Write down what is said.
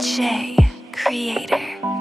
J Creator.